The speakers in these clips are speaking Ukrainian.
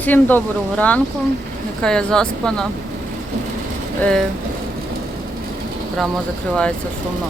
Усім доброго ранку, яка я заспана. Е, закривається шумно.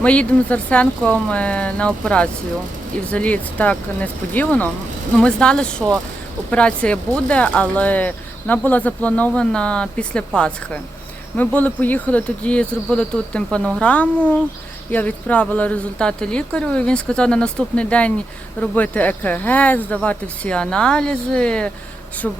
Ми їдемо з Арсенком е, на операцію. І взагалі це так несподівано. Ну, ми знали, що операція буде, але вона була запланована після Пасхи. Ми були, поїхали тоді, зробили тут тимпанограму. Я відправила результати лікарю. і Він сказав на наступний день робити ЕКГ, здавати всі аналізи, щоб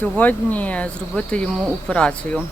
сьогодні зробити йому операцію.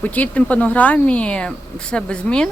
По тій тимпанограмі все без змін.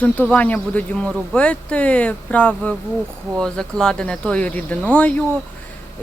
Зонтування будуть йому робити, праве вухо закладене тою рідиною.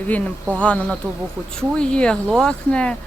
Він погано на ту вухо чує, глохне.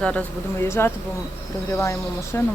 Зараз будемо їжджати, бо прогріваємо машину.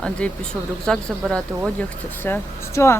Андрій пішов рюкзак забирати, одяг, це все. Що?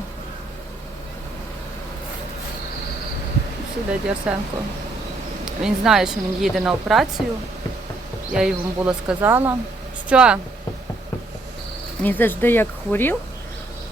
Сюди Дярсенко. Він знає, що він їде на операцію. Я йому була сказала. Що? Він завжди як хворів.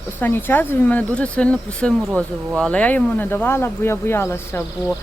Останній час він мене дуже сильно просив морозиво, але я йому не давала, бо я боялася, бо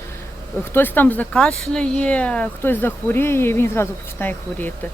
хтось там закашляє, хтось захворіє, і він зразу починає хворіти.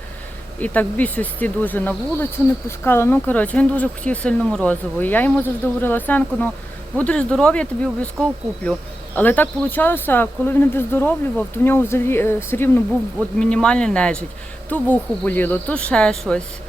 І так в більшості дуже на вулицю не пускала. Ну, коротше, він дуже хотів сильно морозиво. І я йому завжди говорила, Сенко, ну будеш здоров'я, я тобі обов'язково куплю. Але так вийшло, коли він виздоровлював, то в нього взагалі, е, все рівно був от мінімальний нежить. То вухо боліло, то ще щось.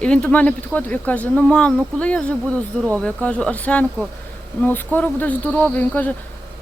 І він до мене підходив і каже: Ну мам, ну коли я вже буду здоровий? Я кажу, Арсенко, ну скоро будеш здоровий. Він каже,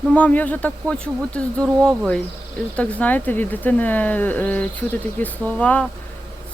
ну мам, я вже так хочу бути здоровий. І так знаєте, від дитини е, чути такі слова,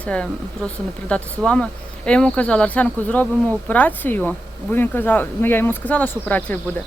це просто не передати словами. Я йому казала, Арсенко, зробимо операцію, бо він казав, ну я йому сказала, що операція буде.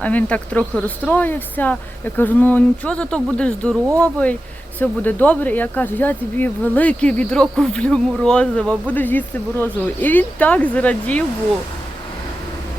А він так трохи розстроївся. Я кажу, ну нічого, зато будеш здоровий, все буде добре. І я кажу, я тобі велике відро куплю морозива, будеш їсти морозиво. І він так зрадів був.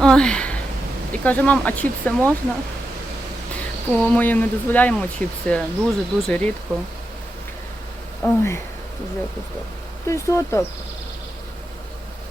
Ой. І каже, мам, а чіпси можна? Бо ми їм не дозволяємо чіпси дуже-дуже рідко. Ой, це якось так. Ти що так?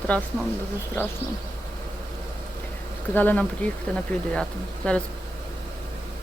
Страшно, дуже страшно. Сказали нам приїхати на пів. Зараз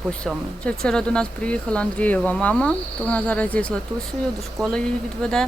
по сьомій. Ще вчора до нас приїхала Андрієва мама, то вона зараз є з Латусею, до школи її відведе.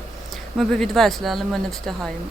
Ми би відвезли, але ми не встигаємо.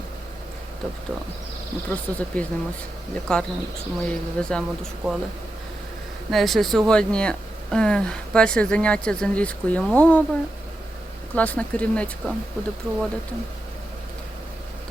Тобто ми просто запізнимось в лікарню, якщо ми її веземо до школи. Ну, ще сьогодні е, перше заняття з англійської мови. Класна керівничка буде проводити.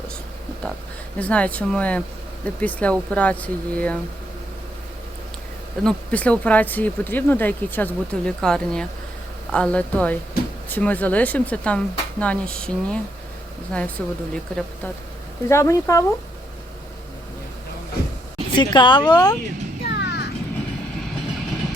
Тож, отак. Не знаю, чи ми після операції. Ну, після операції потрібно деякий час бути в лікарні, але той, чи ми залишимося там на ніч чи ні, не знаю, все буду в лікаря питати. Ти взяв мені каву? Цікаво?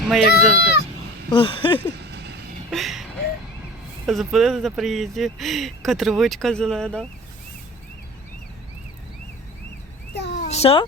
Ми як завжди. Зупинилися на приїзді. Катровичка зелена. Що?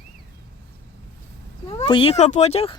Давай, Поїхав потяг?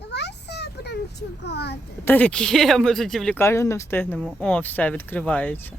давай все будемо чекати. Та які ми тоді в лікарню не встигнемо. О, все, відкривається.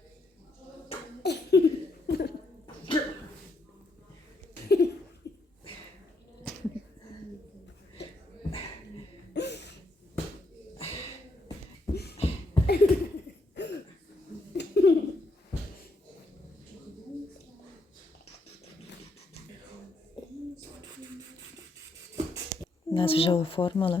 Нас вже оформили.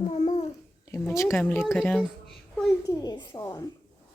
І ми чекаємо лікаря.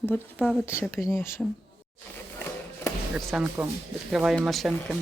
Будуть бавитися пізніше. Арсенко відкриває машинки.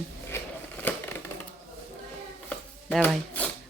Давай.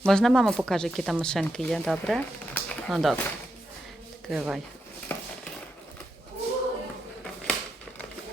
Можна мама покаже, які там машинки є, добре? Ну добре. Відкривай.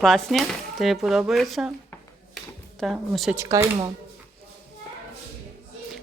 Класні? Тобі подобаються? Так, ми ще чекаємо.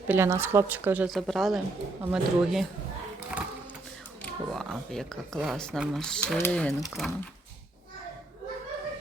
Біля нас хлопчика вже забрали, а ми другі. Вау, яка класна машинка.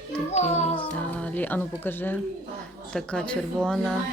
Такий залі. Ану покажи. Така червона.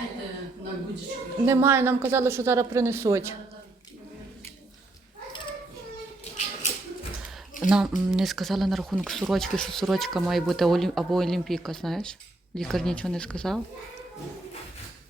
Немає, нам казали, що зараз принесуть. Нам не сказали на рахунок сорочки, що сорочка має бути або олімпійка, знаєш? Лікар нічого не сказав.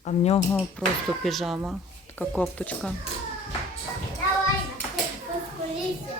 А в нього просто піжама, така кофточка. Давай, поскоріше.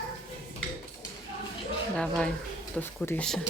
Давай, то скоріше.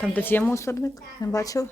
Там десь є мусорник, не бачив?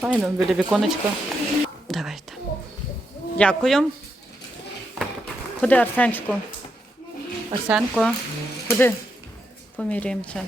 Файно, біля віконечка. Давайте. Дякую. Ходи, Арсенчику. Арсенко, ходи. Поміряємося.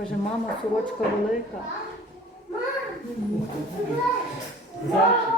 Каже, мама, сорочка велика. Зайчик.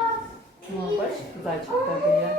Ну, бачиш, зайчик в тебе є.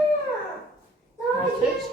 Бачиш?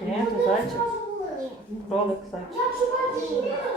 Ні, то зайчик. Кролик зайчик.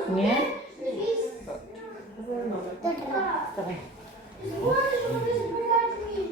Ні?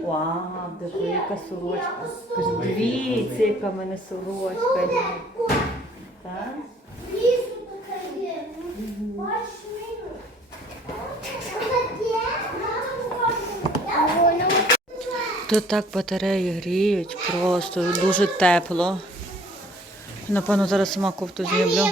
Вау, диви, яка сорочка. Дивіться, яка в мене сорочка є. Так? Тут так батареї гріють, просто дуже тепло. Напевно, зараз сама кофту зніблю.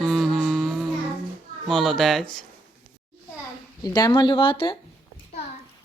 Мгм. Молодець. Йдемо малювати? так.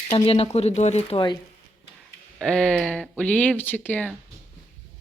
Там є на коридорі той е, олівчики,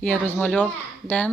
є розмальовка. Так.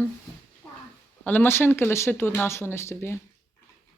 Але машинки лиши тут нашу не собі.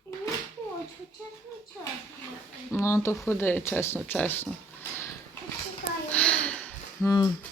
Не хочу, чесно, чесно. Ну, то ходи, чесно, чесно.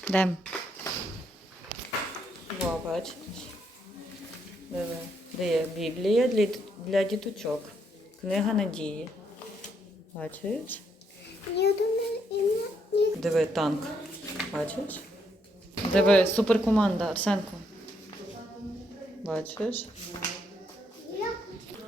Йдемо. О, бачиш. Диви. Де є Біблія для, для діточок. Книга надії. Бачиш? Диви, танк. Бачиш? Диви, суперкоманда, Арсенко. Бачиш?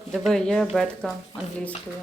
Диви, є бетка англійською.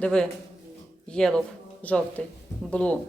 Диви. Yellow, жовтий, blue,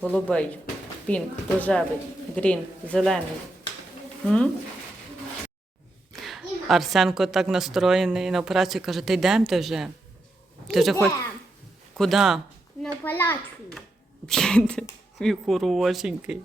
голубий, pink, рожевий, green, зелений. М? Арсенко так настроєний на операцію каже, ти йдемо ти вже. Ти вже хоч. Куди? На палачу. Мій хорошенький.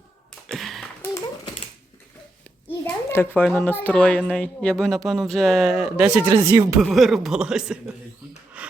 Так файно настроєний. Я би, напевно, вже 10 разів би вирубалася.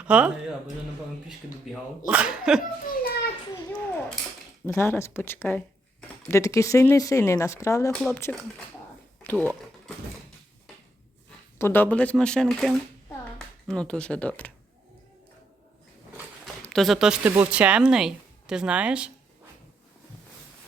А? Я бо я, напевно, пішки добігав. Зараз почекай. Ти такий сильний, сильний, насправді, хлопчик? То. Подобались машинки? Так. Ну, дуже добре. То за те, що ти був чемний, ти знаєш?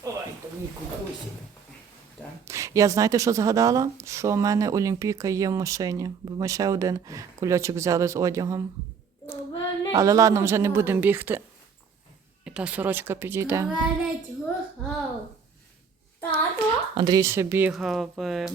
Ой, то мій кукусик. Так. Я знаєте, що згадала? Що в мене Олімпійка є в машині, бо ми ще один кульочок взяли з одягом. Але ладно, вже не будемо бігти. І та сорочка підійде. Андрій ще бігав е,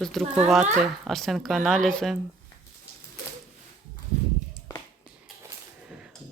роздрукувати Арсенка аналізи.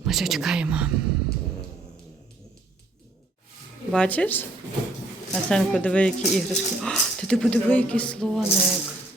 Ми ще чекаємо. Бачиш? Арсенко, диви, які іграшки. О, Ти подиви, який слоник.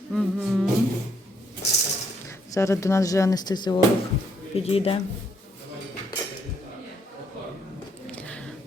Угу. Зараз до нас вже анестезіолог підійде.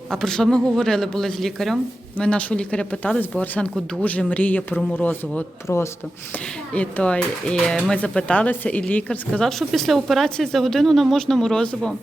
А про що ми говорили були з лікарем? Ми нашого лікаря питались, бо Арсенко дуже мріє про морозиво, просто. І, той, і ми запиталися, і лікар сказав, що після операції за годину нам можна морозиво.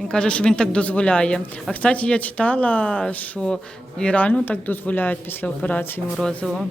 Він каже, що він так дозволяє. А кстати, я читала, що і реально так дозволяють після операції морозиво.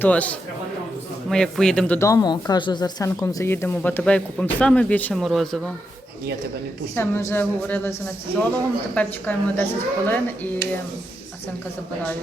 Тож, ми як поїдемо додому, кажу, з Арсенком заїдемо в АТБ і купимо саме більше морозиво. Я тебе не пустю. Ми вже говорили з анестезіологом, тепер чекаємо 10 хвилин і Арсенка грибає.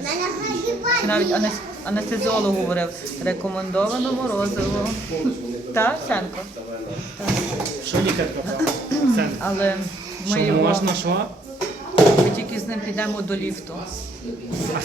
Чи навіть анестезіолог говорив, рекомендовано морозиво. Так, Арсенко? Що лікар казав? Але ми що його можна що? ми тільки з ним підемо до ліфту,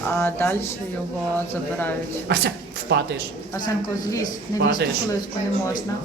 а далі його забирають. А це впадеш. Арсенко, злізь, не лізь Падаєш. колиску не можна.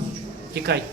Тікай.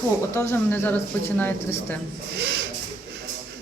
Фу, ото вже мене зараз починає трясти.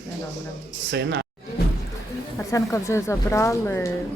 Недобре. Сина. Арсенка вже забрали.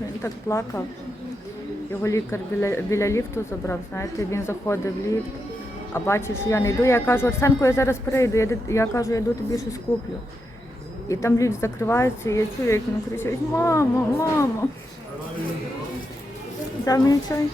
Він так плакав. Його лікар біля, біля ліфту забрав. Знаєте, він заходив в ліфт, а бачить, що я не йду. Я кажу, Арсенко, я зараз прийду. Я, я кажу, я йду тобі щось куплю. І там ліфт закривається, і я чую, як він кричить, мама, мама. Дай мені чай.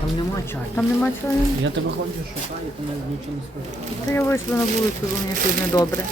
Там нема чаю. Там нема чаю. Я тебе ходжу шукаю, то навіть нічого не скажу. Та я вийшла на вулицю, бо мені щось недобре.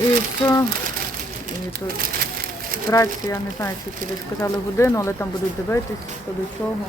І що? І тут праці, я не знаю, скільки ви сказали годину, але там будуть дивитись, що до чого.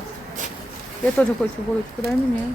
Я теж хочу булочку, дай мені.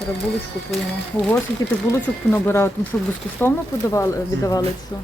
Зараз булочку поїмо. Ого, скільки ти булочок понабирав, тому що безкоштовно подавали, віддавали чи що?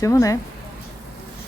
Чим вони?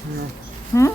Ну, М?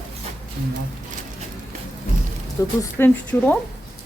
То тут з тим щуром?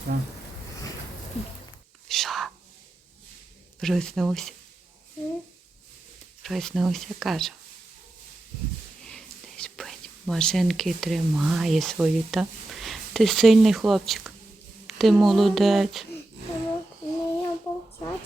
так. Що? Проснувся. Проснувся, кажу. Десь спить. Машинки тримає свої, та? Ти сильний хлопчик. Ти молодець. Я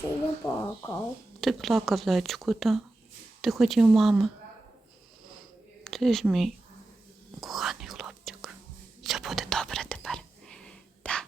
я плакав. Ти плакав, зайчику, та? Ти хотів мами. Ти ж мій коханий хлопчик. Все буде добре тепер. Так.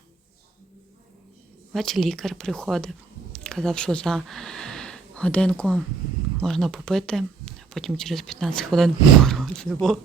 Бач, лікар приходив. Казав, що за годинку можна попити, потім через 15 хвилин морозиво.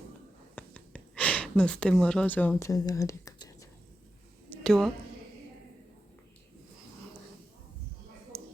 Ну, з тим морозивом це взагалі капець. Тьо.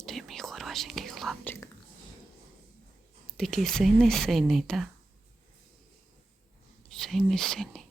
Ти мій хорошенький хлопчик. Такий сильний, сильний, так? Сильний, сильний.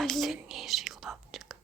Найсильніший хлопчик.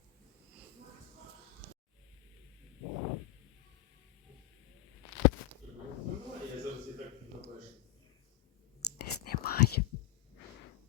Не знімаю.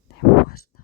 Не можна.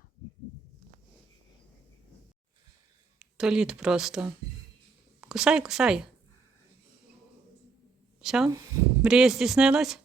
То лід просто. Кусай, кусай. Що? Мрія здійснилась?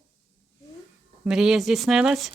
Мрія здійснилась?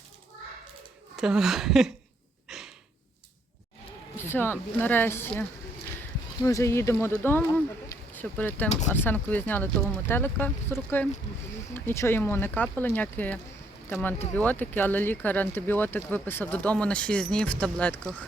Так. Все, нарешті. Ми вже їдемо додому. Що перед тим Арсенкові зняли того метелика з руки. Нічого йому не капало, ніякі там антибіотики, але лікар антибіотик виписав додому на 6 днів в таблетках.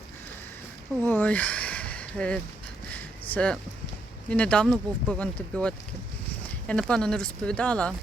Ой, е, це він недавно був пив антибіотики. Я напевно не розповідала.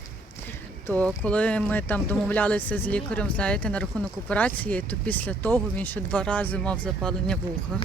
То коли ми там домовлялися з лікарем, знаєте, на рахунок операції, то після того він ще два рази мав запалення вуха.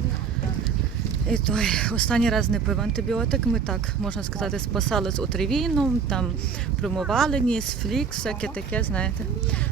І той останній раз не пив антибіотик. Ми так, можна сказати, спасали з отривіном, там промивали ніс, флікс, всяке таке, знаєте.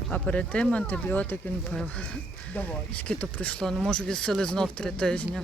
А перед тим антибіотик він пив. Скільки то прийшло, ну можу від сили знов три тижні.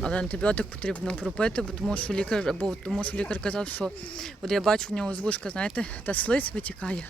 Але антибіотик потрібно пропити, бо тому що лікар, бо тому що лікар казав, що от я бачу в нього з вушка, знаєте, та слизь витікає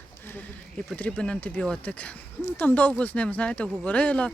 і потрібен антибіотик. Ну, там довго з ним, знаєте, говорила.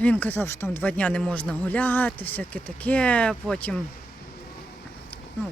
Він казав, що там два дні не можна гуляти, всяке таке. Потім ну,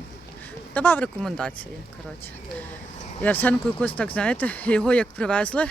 давав рекомендації. коротше. І Арсенко якось так, знаєте, його як привезли,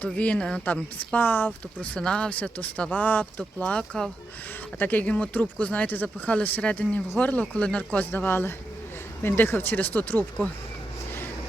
то він е, там спав, то просинався, то ставав, то плакав. А так як йому трубку, знаєте, запихали всередині в горло, коли наркоз давали, він дихав через ту трубку,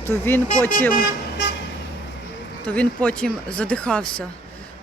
то він потім, то він потім задихався,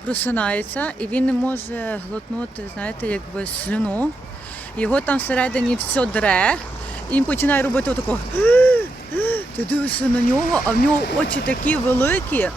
просинається, і він не може глотнути, знаєте, якби слюну. Його там всередині все дре, і він починає робити отако. Ти дивишся на нього, а в нього очі такі великі.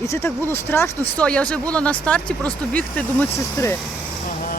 І це так було страшно. Все, я вже була на старті просто бігти до медсестри.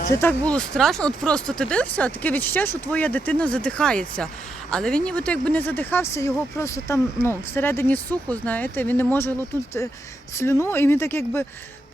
Це так було страшно. От просто ти дивишся, а таке відчуття, що твоя дитина задихається. Але він нібито якби не задихався, його просто там ну, всередині сухо, знаєте, він не може глотнути слюну, і він так якби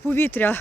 повітря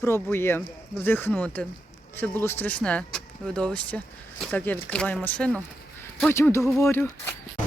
пробує вдихнути. Це було страшне видовище. Так, я відкриваю машину, потім договорю.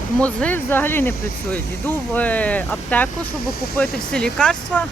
Мози взагалі не працюють. Йду в е, аптеку, щоб купити всі лікарства,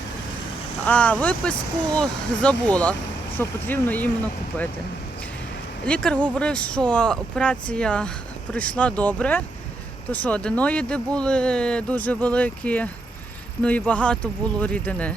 а виписку забула, що потрібно іменно купити. Лікар говорив, що операція пройшла добре, то що аденоїди були дуже великі, ну і багато було рідини.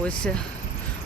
Ось.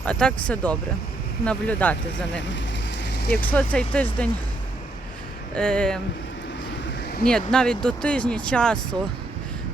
А так все добре. Наблюдати за ним. Якщо цей тиждень. Е, ні, навіть до тижня часу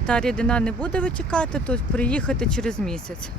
та рідина не буде витікати, то приїхати через місяць.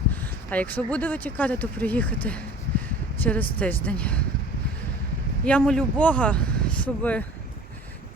А якщо буде витікати, то приїхати через тиждень. Я молю Бога, щоб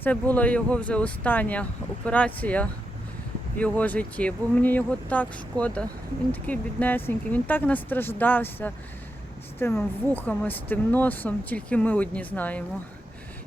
це була його вже остання операція в його житті, бо мені його так шкода. Він такий біднесенький, він так настраждався з тими вухами, з тим носом, тільки ми одні знаємо,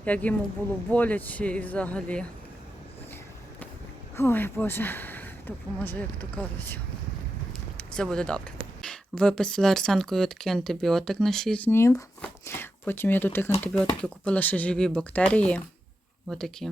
як йому було боляче і взагалі. Ой, Боже, допоможе, як то кажуть. Все буде добре. Виписала Арсенкою такий антибіотик на 6 днів. Потім я до тих антибіотиків купила ще живі бактерії. Отакі.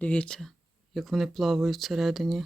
Дивіться, як вони плавають всередині.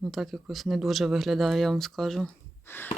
Ну так якось не дуже виглядає, я вам скажу.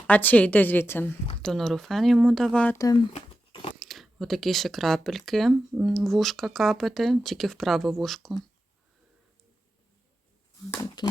А чи йде звідси тоноруфен йому давати. Отакі ще крапельки, вушка капати, тільки в праве вушко. Отакі.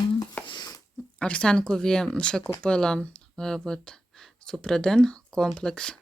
Арсенкові ще купила е, от, супрадин, комплекс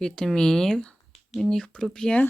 вітамінів. Він їх проп'є.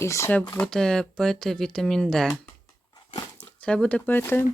І ще буде пити вітамін Д. Це буде пити.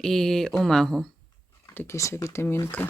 І омегу. Такі ще вітамінки.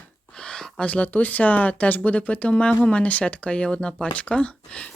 А Златуся теж буде пити омегу. У мене ще така є одна пачка.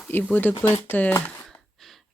І буде пити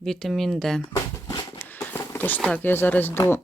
вітамін Д. Тож так, я зараз йду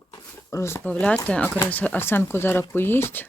розбавляти. Якраз Арсенко зараз поїсть.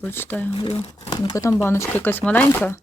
Прочитаю. Ну-ка там баночка якась маленька.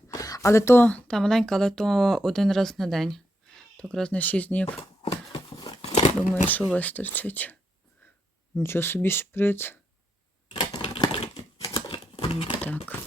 Але то, та маленька, але то один раз на день. То якраз на 6 днів. Думаю, що вистачить. Нічого собі шприц. Так.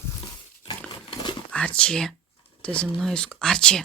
Арчі, ти зі мною. Арчі,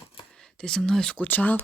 ти зі мною скучав?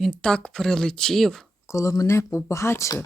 Він так прилетів, коли мене побачив.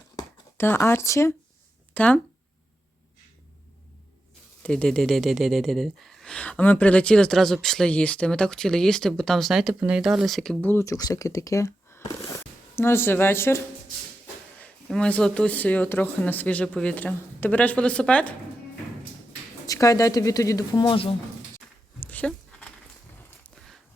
Та Арчі? Ти-ди-ди-ди-ди-ди-ди-ди. А ми прилетіли, зразу пішли їсти. Ми так хотіли їсти, бо там, знаєте, понаїдали всякі булочок, всяке таке. У нас же вечір. І ми з Латусею трохи на свіже повітря. Ти береш велосипед? Чекай, дай тобі тоді допоможу. Все?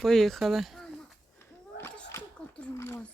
Поїхали. Мама, Ну, це штука тормозить.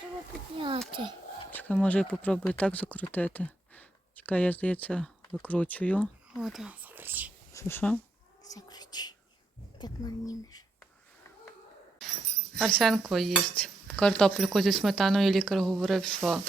Треба підняти. Чекай, може я попробую так закрутити. Чекай, я, здається, викручую. О, давай, закручи. Що що? Закручи. Так манімеш. Арсенко їсть картоплю зі сметаною. Лікар говорив, що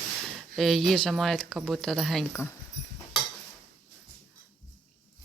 е, їжа має така бути легенька.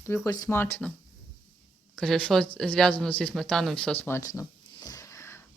Тобі хоч смачно. Каже, що зв'язано зі сметаною, все смачно.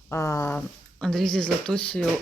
А Андрій зі Златусею,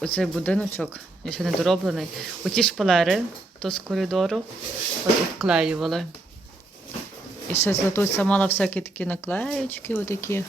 оцей будиночок, ще не дороблений. Оті шпалери, то з коридору, от обклеювали. І ще Златуся мала всякі такі наклеєчки, отакі.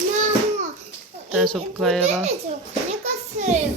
Мамо, Теж обклеїла. некрасивий.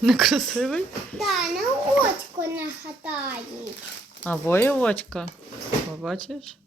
Некрасивий. Да, на очко не хватає. А воє очка. Бачиш?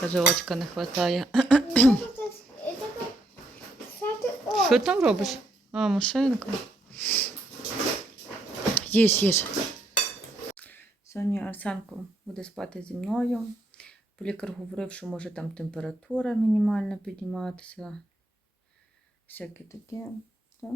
Каже, очка не вистачає. Що там робиш? А, машинка. Їж, їж. Сьогодні Арсенко буде спати зі мною. Лікар говорив, що може там температура мінімальна підніматися. Всяке таке. Так.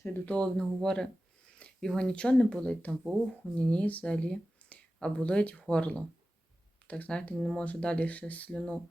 Ще до того він говорить, його нічого не болить, там вухо, ні ніс взагалі, а болить горло. Так, знаєте, не може далі ще слюну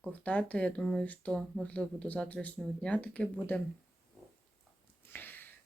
ковтати. Я думаю, що можливо до завтрашнього дня таке буде.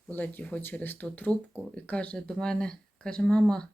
Болить його через ту трубку і каже до мене, каже, мама,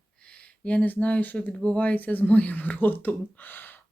я не знаю, що відбувається з моїм ротом.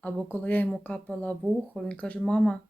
Або коли я йому капала вухо, він каже, мама,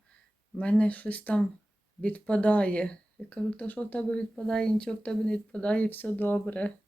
в мене щось там відпадає. Я кажу, то що в тебе відпадає, нічого в тебе не відпадає, все добре.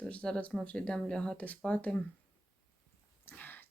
Тож зараз ми вже йдемо лягати спати.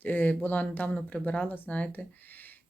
Е, Була недавно прибирала, знаєте,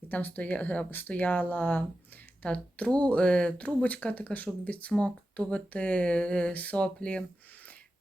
і там стоя, стояла та тру, е, трубочка така, щоб відсмоктувати е, соплі.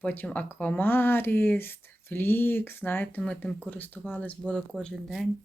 Потім аквамаріст, флікс, знаєте, ми тим користувались було кожен день.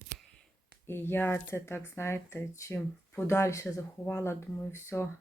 І я це так, знаєте, чим подальше заховала, думаю, все,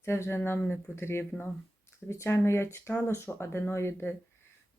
це вже нам не потрібно. Звичайно, я читала, що аденоїди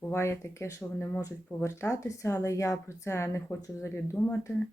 буває таке, що вони можуть повертатися, але я про це не хочу взагалі думати.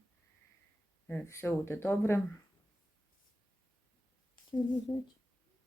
Е, Все буде добре. Лежить?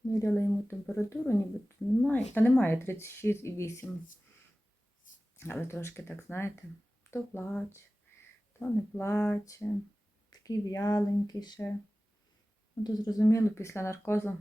Міряла йому температуру, ніби немає. Та немає 36,8. Але трошки так, знаєте, то плаче, то не плаче. Такий в'яленький ще. Ну, то зрозуміло, після наркозу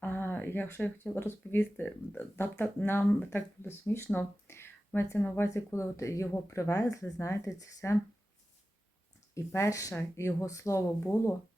А я ще хотіла розповісти, нам так, було смішно. Мається на увазі, коли от його привезли, знаєте, це все. І перше його слово було,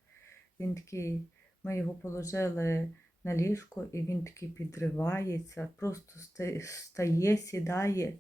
він такий, ми його положили на ліжко, і він такий підривається, просто стає, сідає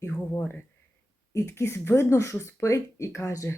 і говорить. І такий видно, що спить, і каже: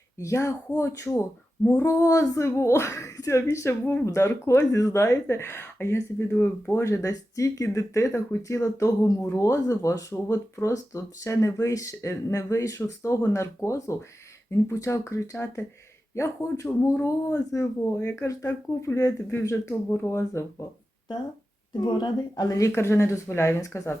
Я хочу морозиво. Він ще був в наркозі, знаєте. А я собі думаю, боже, настільки дитина хотіла того морозива, що от просто ще не, вийш, не вийшов з того наркозу. Він почав кричати: Я хочу морозиво. Я кажу, так куплю я тобі вже то морозиво. Так? Ти був радий? Але лікар вже не дозволяє. Він сказав,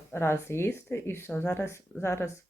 раз їсти і все, зараз, зараз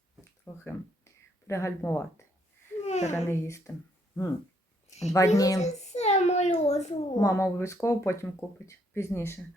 трохи пригальмувати. Зараз не їсти. Два дні. Це морозиво. Мама обов'язково потім купить пізніше.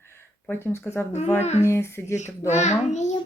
Потім сказав два Мама. дні сидіти вдома. Мам, я.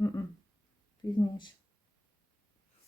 М-м. Пізніше.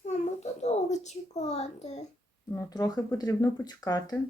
Мамо, то довго чекати. Ну, трохи потрібно почекати.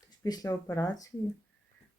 Тож після операції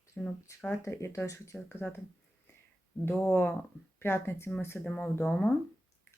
потрібно почекати. І то, що хотіла сказати, до п'ятниці ми сидимо вдома,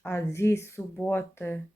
а зі суботи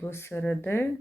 до середи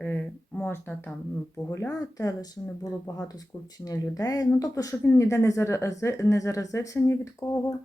е, можна там ну, погуляти, але щоб не було багато скупчення людей. Ну, тобто, щоб він ніде не, зарази, не заразився ні від кого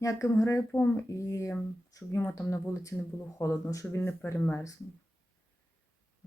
ніяким грипом, і щоб йому там на вулиці не було холодно, щоб він не перемерзнув.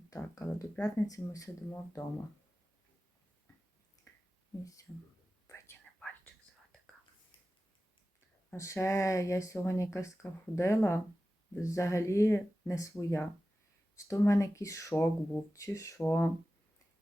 Так, але до п'ятниці ми сидимо вдома. І все. Витягни пальчик з ротика. А ще я сьогодні якась ходила, взагалі не своя. Чи то в мене якийсь шок був, чи що.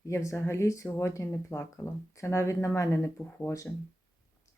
Я взагалі сьогодні не плакала. Це навіть на мене не похоже.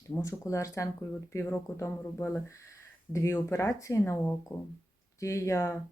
Тому що коли Арсенкові от півроку тому робили дві операції на око, тоді я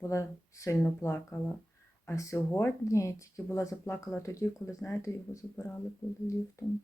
була сильно плакала. А сьогодні тільки була заплакала тоді, коли, знаєте, його забирали коли ліфтом.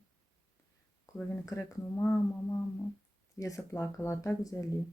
Коли він крикнув Мама, мама, я заплакала, а так взагалі.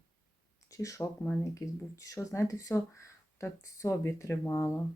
Чи шок в мене якийсь був, чи що, знаєте, все так в собі тримала.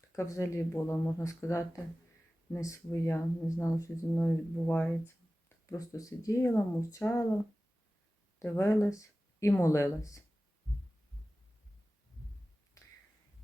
Така взагалі була, можна сказати, не своя, не знала, що зі мною відбувається. Просто сиділа, мовчала, дивилась і молилась.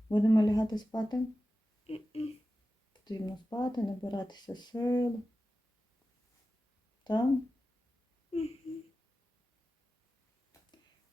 Будемо лягати спати? Потрібно спати, набиратися сил. Так?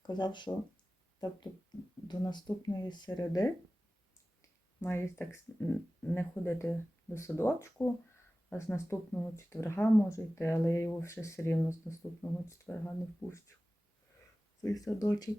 Казав, що тобто до наступної середи має так не ходити до садочку, а з наступного четверга може йти, але я його ще все рівно з наступного четверга не впущу. Цей садочок.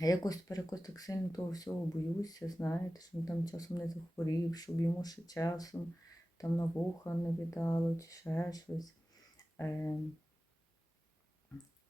А якось тепер якось так сильно того всього боюся, знаєте, щоб він там часом не захворів, щоб йому ще часом там на вуха не віддало, чи ще щось. Е,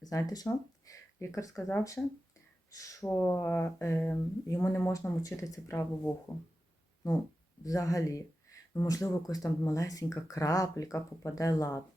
знаєте що? Лікар сказав ще, що е, йому не можна мочити це праве вухо. Ну, взагалі. Ну, можливо, якась там малесенька крапелька попаде ладно.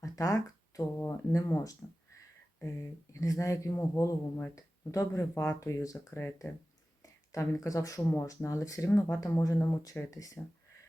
А так, то не можна. Е, я не знаю, як йому голову мити. Ну, добре, ватою закрити. Там він казав, що можна, але все рівно вата може намочитися.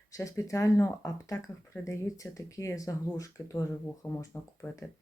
Ще спеціально в аптеках продаються такі заглушки, теж вуха можна купити.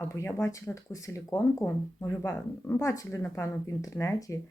Або я бачила таку силіконку, може, ну, бачили, напевно, в інтернеті.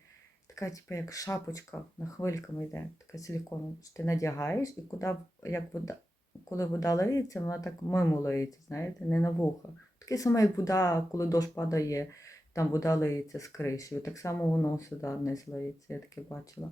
Така, типу, як шапочка на хвильками йде, така силіконова. Ти надягаєш, і куди, як вода, коли вода лиється, вона так мимо лиється, знаєте, не на вуха. Таке саме, як вода, коли дощ падає, там вода лиється з криші. Так само воно сюди вниз лиється, я таке бачила.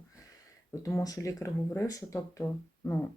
Тому що лікар говорив, що тобто, ну,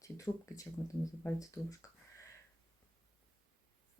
ці трубки, чи вони називаються, трубочка,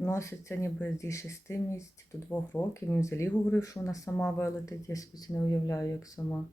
носиться ніби зі 6 місяців до 2 років. Він взагалі говорив, що вона сама вилетить, я собі не уявляю, як сама.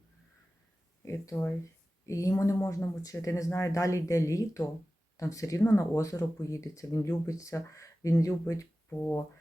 І той. І йому не можна мочити. Не знаю, далі йде літо, там все рівно на озеро поїдеться. Він любиться, він любить по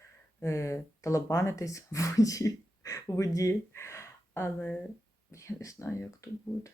е, талабанитись в воді, в воді. Але я не знаю, як то буде.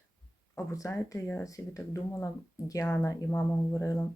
Або знаєте, я собі так думала, Діана і мама говорила,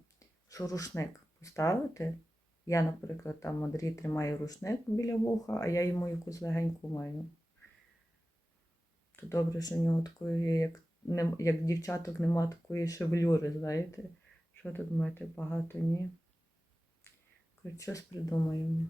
що рушник поставити. Я, наприклад, там Андрій тримає рушник біля вуха, а я йому якусь легеньку маю. То добре, що в нього такої, як, не, як дівчаток, нема такої шевелюри, знаєте. Що тут маєте багато, ні. Кажуть, щось придумаємо.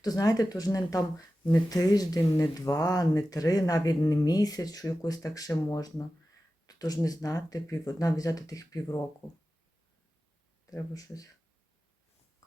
То знаєте, то ж не там не тиждень, не два, не три, навіть не місяць, що якось так ще можна. То, ж не знати, пів, навіть взяти тих півроку. Треба щось.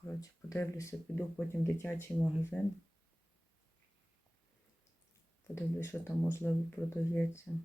Коротше, подивлюся, піду потім в дитячий магазин. Подивлюсь, що там можливо продається.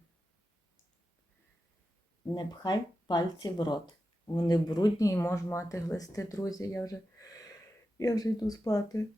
Не пхай пальці в рот. Вони брудні і можуть мати глисти, друзі. Я вже, я вже йду спати.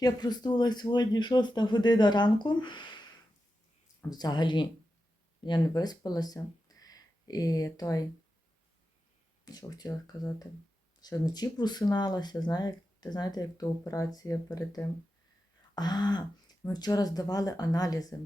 Я проснулася сьогодні 6 година ранку. Взагалі, я не виспалася. І той, що хотіла сказати, що вночі просиналася, знає, ти знаєте, як то операція перед тим. А, ми вчора здавали аналізи.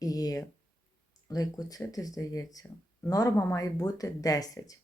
І лейкоцити, здається, норма має бути 10.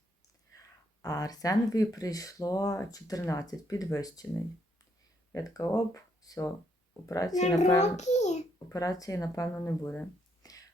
А Арсенові прийшло 14, підвищений. Я така, оп, все, операції, На напевно, операції, напевно, не буде.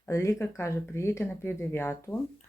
Але лікар каже, приїдьте на півдев'яту, е,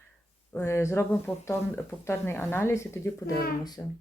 зробимо повтор, повторний аналіз і тоді подивимося.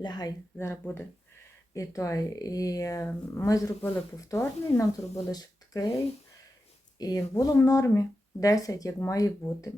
Лягай, зараз буде. І той. І е, ми зробили повторний, нам зробили швидкий. І було в нормі 10, як має бути.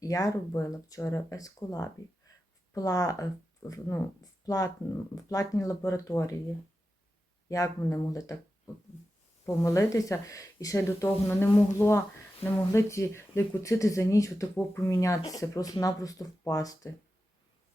Я робила вчора в Ескулабі, в, пла, ну, в, плат, в платній лабораторії. Як вони могли так помилитися? І ще до того ну, не могло, не могли ті лейкоцити за ніч отако помінятися, просто-напросто впасти.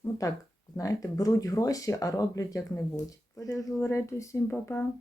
Ну так, знаєте, беруть гроші, а роблять як-небудь. Будеш говорити всім папа?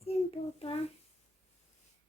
Всім папа.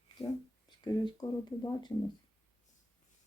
Все, скажи, скоро побачимось.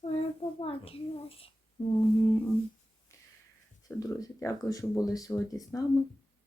Вона побачилась. Угу. Все, друзі, дякую, що були сьогодні з нами.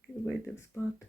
І вийдемо спати.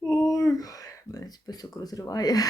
Ой, мене список розриває.